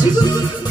아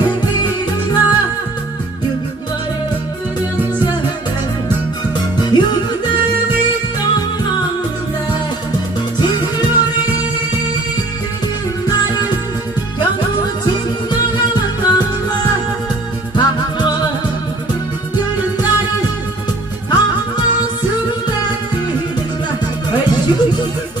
Música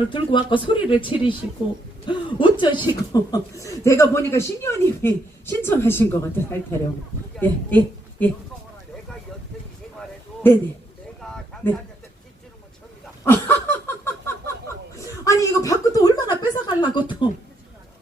사임당을 들고 아까 소리를 지르시고 어쩌시고? 제가 보니까 신녀님이 신청하신 것 같아 살타령. 예, 예, 예. 네네. 내가 네. 건 처음이다. 아니 이거 받고 또 얼마나 뺏어가려고 또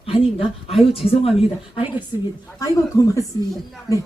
아닌가? 아유 죄송합니다. 알겠습니다. 아이고 고맙습니다. 네,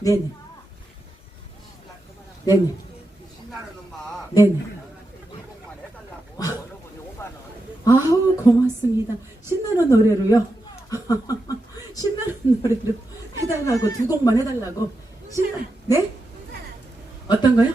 네네, 네네, 엄마, 네네. 아우 고맙습니다. 신나는 노래로요. 신나는 노래로 해달라고 두 곡만 해달라고. 신나 네? 어떤 거요?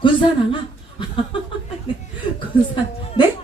군산항아? 네, 군산 네?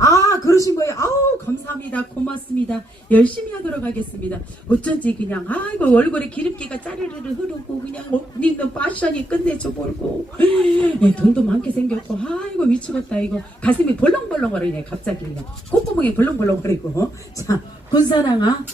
아 그러신 거예요. 아우 감사합니다. 고맙습니다. 열심히 하도록 하겠습니다. 어쩐지 그냥 아이고 얼굴에 기름기가 짜르르르 흐르고 그냥 옷 입는 패션이 끝내줘 볼고 예, 돈도 많게 생겼고 아이고 미치겠다 이거 가슴이 벌렁벌렁거리네 갑자기 콧구멍이 벌렁벌렁거리고 자 군사랑아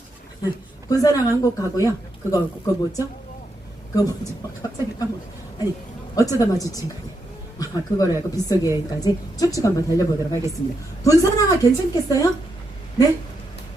군사랑 한곡 가고요. 그거 그거 뭐죠? 그거 뭐죠? 갑자기 까먹 아니 어쩌다 마주친. 아, 그거를 하고 빗속에 까지 쭉쭉 한번 달려보도록 하겠습니다. 군사나가 괜찮겠어요? 네?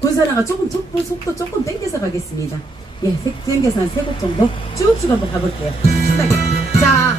군사나가 조금 속도, 속도 조금 땡겨서 가겠습니다. 예, 세- 땡겨서 한 세 곡 정도 쭉쭉 한번 가볼게요. 신나게. 자,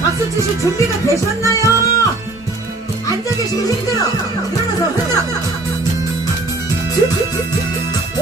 박수 치실 준비가 되셨나요? 앉아 계시면 힘들어. 일어나서 흔들어.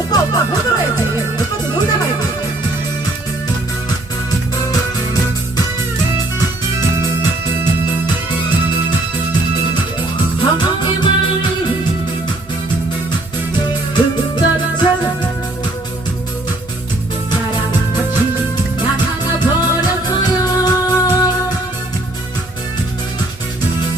오빠, 오빠, 가야지.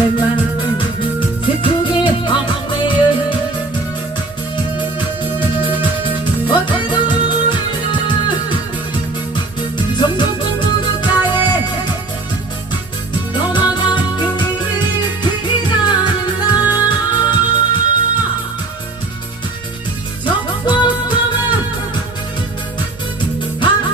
like my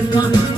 One.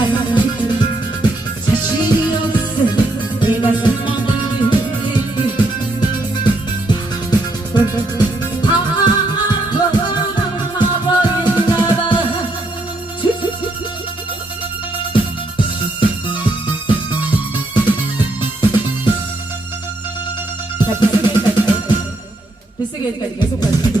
글쓰기까지 계속 가시죠.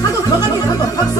하고 더 가게 하고 박수.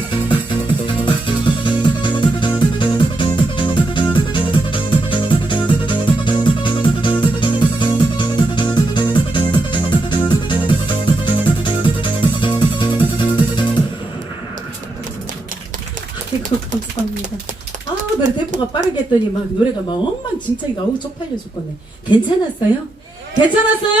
했더니 막 노래가 막 엉망진창이가 어우 쪽팔려 죽겠네. 괜찮았어요? 괜찮았어요?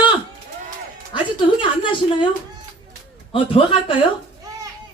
아직도 흥이 안 나시나요? 어, 더 갈까요?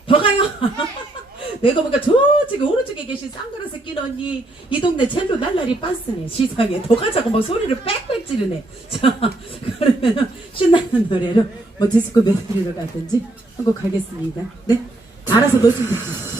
더 가요? 내가 보니까 저쪽에 오른쪽에 계신 쌍그라스 낀 언니 이 동네 첼로 날라리 빤스네 시상에 더 가자고 막 소리를 빽빽 지르네 자 그러면 신나는 노래로 뭐 디스코 메들리로 가든지 한곡 가겠습니다 네 알아서 놓으시면 됩니다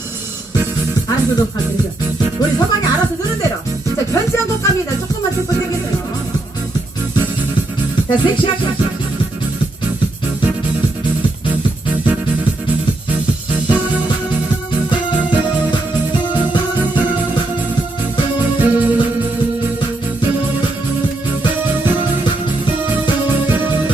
알아서 놓으면 되죠. 우리 서방이 알아서 누는 대로 자곡 갑니다 조금만 템포 떼겠어요. 자 섹시하게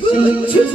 살아가자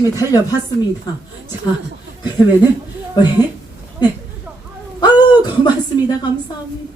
열심히 달려봤습니다. 자, 그러면은, 우리, 네. 아유, 고맙습니다. 감사합니다.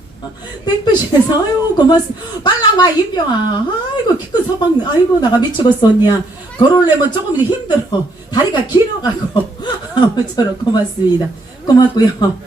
땡볕에서, 아유, 고맙습니다. 빨랑 와, 임병아. 아이고, 키큰 서방, 아이고, 나가 미치겠어, 언니야. 걸어오려면 조금 힘들어. 다리가 길어가고. 아무쪼록 고맙습니다. 고맙고요.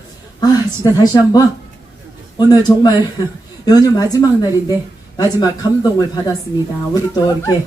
아, 진짜 다시 한 번. 오늘 정말 연휴 마지막 날인데 마지막 감동을 받았습니다. 우리 또 이렇게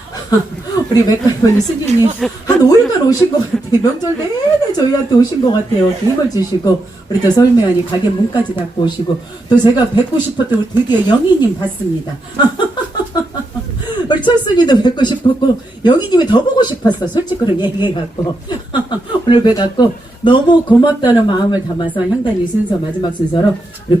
우리 맥가이버님 스님이 한 5일간 오신 것 같아요. 명절 내내 저희한테 오신 것 같아요. 이렇게 힘을 주시고 우리 또 설매연이 가게 문까지 닫고 오시고 또 제가 뵙고 싶었던 드디어 영희님 봤습니다. 우리 철순이도 뵙고 싶었고 영희님이 더 보고 싶었어. 솔직히 얘기해갖고 오늘 뵈갖고 너무 고맙다는 마음을 담아서 향단이 순서 마지막 순서로 우리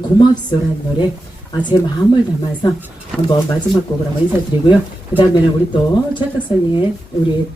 고맙소란 노래 아, 제 마음을 담아서 한번 마지막 곡으로 한번 인사드리고요. 그 다음에는 우리 또 철학사님의 우리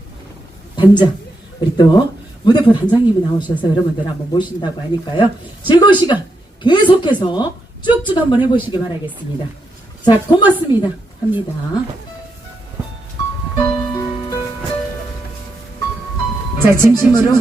단장 우리 또 무대포 단장님이 나오셔서 여러분들 한번 모신다고 하니까요. 즐거운 시간 계속해서 쭉쭉 한번 해보시기 바라겠습니다. 자, 고맙습니다. 합니다. 자, 진심으로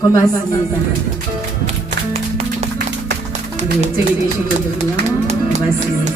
고맙습니다. 우리 이쪽에 계신 분들은요, 고맙습니다.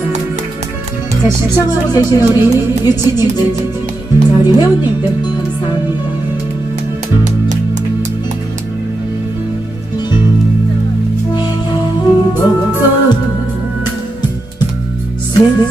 자, 시청하고 계신 우리 유치님들, 자, 우리 회원님들, 감사합니다.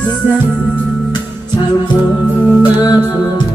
세상 잘 몰라도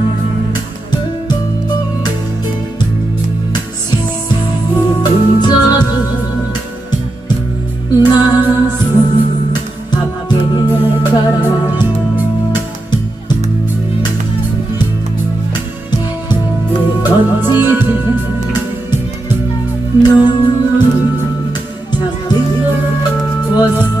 was